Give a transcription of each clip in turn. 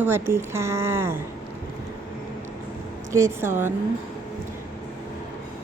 สวัสดีค่ะ เกสร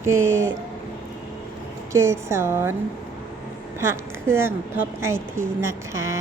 เก เกสรพักเครื่องท็อปไอทีนะคะ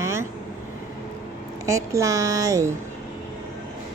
แอดไลน์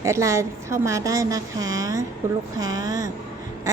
แอดไลน์เข้ามาได้นะคะ คุณลูกค้า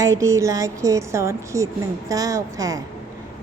ID ไลน์เคสอนขีดหนึ่งเก้าค่ะ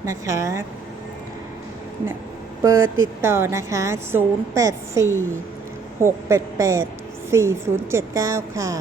นะคะเนี่ยเบอร์ติดต่อนะคะ 084 688 4079 ค่ะ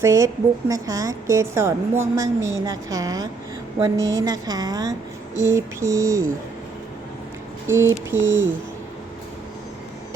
Facebook นะคะ เกสรม่วงมั่งมีนะคะ วันนี้นะคะ EP EP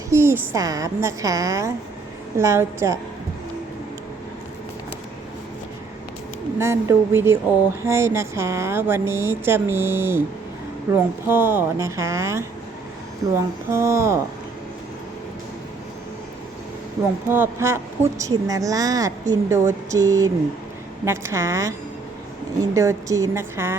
ที่ 3 นะคะ เราจะนั่นดูวิดีโอให้นะคะ วันนี้จะมีหลวงพ่อนะคะ หลวงพ่อ หลวงพ่อพระพุทธชินราช อินโดจีนนะคะ อินโดจีนนะคะ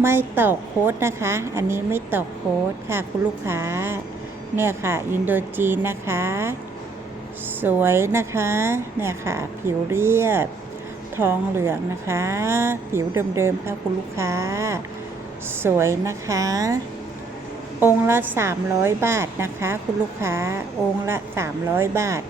ไม่ตอกโค้ดนะคะ อันนี้ไม่ตอกโค้ดค่ะคุณลูกค้า เนี่ยค่ะ อินโดจีนนะคะ สวยนะคะ เนี่ยค่ะ ผิวเรียบ ทองเหลืองนะคะ ผิวเดิมๆค่ะคุณลูกค้า สวยนะคะ องค์ละ 300 บาทนะคะ คุณลูกค้าองค์ละ 300 บาท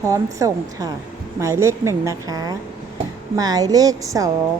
พร้อมส่งค่ะ หมายเลขหนึ่งนะคะ หมายเลขสอง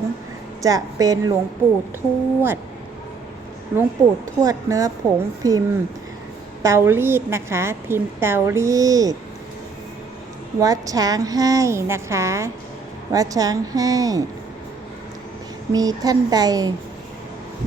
จะเป็นหลวงปู่ทวด หลวงปู่ทวดเนื้อผงพิมพ์ เตารีดนะคะ พิมพ์เตารีด วัดช้างให้นะคะ วัดช้างให้ มีท่านใด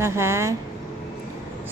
นะคะ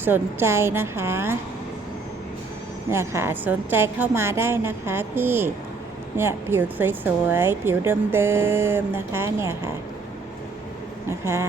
สนใจนะคะ เนี่ยค่ะ สนใจเข้ามาได้นะคะพี่เนี่ยผิวสวยๆ ผิวเดิมๆนะคะ เนี่ยค่ะ นะคะ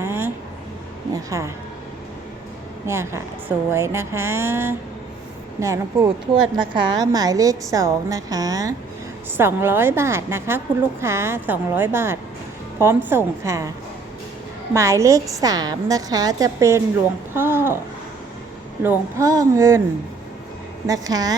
เนี่ยค่ะ เนี่ยค่ะ สวยนะคะเนี่ยหลวงปู่ทวดนะคะ หมายเลขสองนะคะ200บาทนะคะ คุณลูกค้า200บาท พร้อมส่งค่ะ หมายเลขสามนะคะ จะเป็นหลวงพ่อ หลวงพ่อเงินนะคะ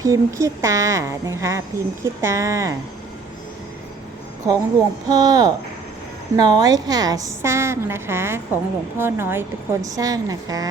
พิมพ์ขี้ตานะคะ พิมพ์ขี้ตา ของหลวงพ่อน้อยค่ะสร้างนะคะ ของหลวงพ่อน้อยเป็นคนสร้างนะคะ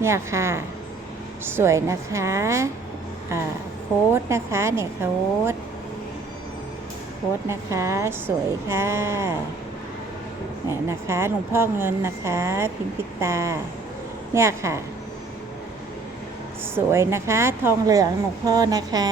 เนี่ยค่ะ สวยนะคะอ่าโค้ดนะคะเนี่ยโค้ดโค้ดนะคะ สวยค่ะเนี่ยนะคะหลวงพ่อเงินนะคะ พิมพ์พิตา เนี่ยค่ะ สวยนะคะ ทองเหลืองหลวงพ่อนะคะ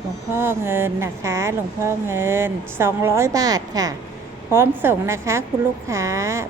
หลวงพ่อเงินนะคะหลวงพ่อเงิน200บาทค่ะ พร้อมส่งนะคะ คุณลูกค้า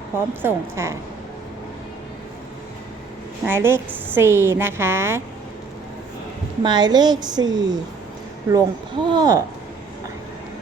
พร้อมส่งค่ะ หมายเลข4นะคะ หมายเลข4หลวงพ่อ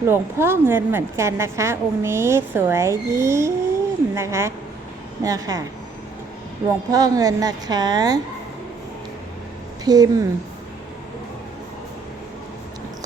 หลวงพ่อเงินเหมือนกันนะคะ องค์นี้สวยยิ้มนะคะเนี่ยค่ะ หลวงพ่อเงินนะคะ พิมพ์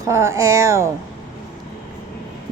คอแอล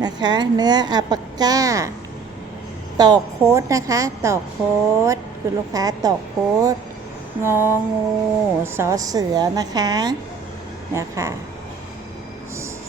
นะคะ เนื้ออาปาก้า ตอกโค้ดนะคะ ตอกโค้ดคือลูกค้าตอกโค้ด งองูสอเสือนะคะเนี่ยค่ะ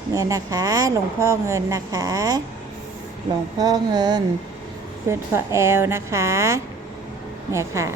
เนี่ยนะคะหลวงพ่อเงินนะคะ หลวงพ่อเงินเพื่อนคอแอลนะคะ เนี่ยค่ะ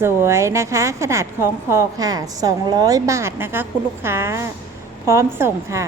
สวยนะคะ ขนาดคล้องคอค่ะ 200 บาทนะคะ คุณลูกค้า พร้อมส่งค่ะ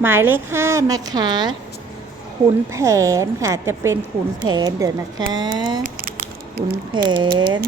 หมายเลขห้านะคะ ขุนแผนค่ะ จะเป็นขุนแผนเดี๋ยวนะคะ ขุนแผน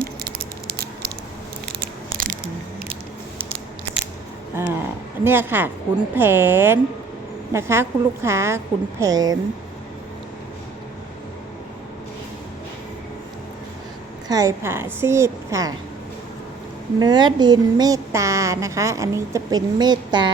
อ่าเนี่ยค่ะ ขุนแผนนะคะ คุณลูกค้าขุนแผน ไข่ผาซีดค่ะ เนื้อดินเมตตานะคะ อันนี้จะเป็นเมตตา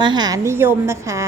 มหานิยมนะคะ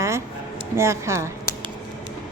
เนี่ยค่ะ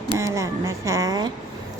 หน้าหลังนะคะ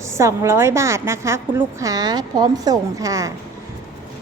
200 บาทนะคะ คุณลูกค้าพร้อมส่งค่ะ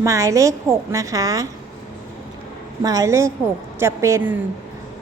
หมายเลข 6 นะคะ หมายเลข 6 จะเป็น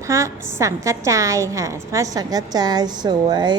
พระสังกจายค่ะ พระสังกจายสวย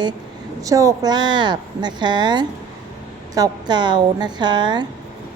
โชคลาภนะคะ เก่าๆนะคะ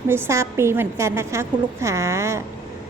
ไม่ทราบปีเหมือนกันนะคะ คุณลูกค้า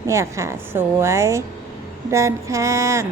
เนี่ยค่ะ สวย ด้านข้าง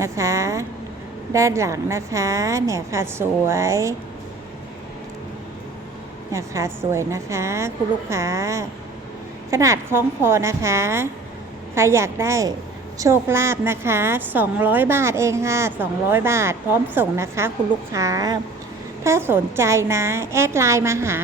นะคะ ด้านหลังนะคะ เนี่ยค่ะสวยเนี่ยค่ะสวยนะคะ คุณลูกค้า ขนาดคล้องคอนะคะใครอยากได้โชคลาภนะคะ 200 บาทเองค่ะ 200 บาท พร้อมส่งนะคะ คุณลูกค้า ถ้าสนใจนะ แอดไลน์มาหา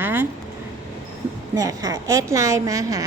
เนี่ยค่ะ แอดไลน์มาหา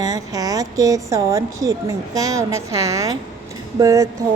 นะคะ เกสรขีด19นะคะ เบอร์โทร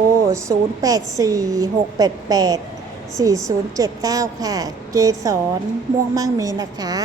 0846884079ค่ะ เกสรม่วงมั่งมีนะคะ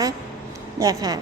เนี่ยค่ะ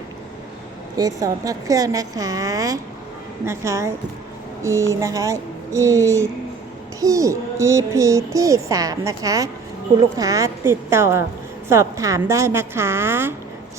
เกสรพักเครื่องนะคะ นะคะ E นะคะ E ที่ EP ที่ 3 นะคะ คุณลูกค้าติดต่อสอบถามได้นะคะ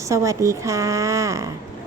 สวัสดีค่ะ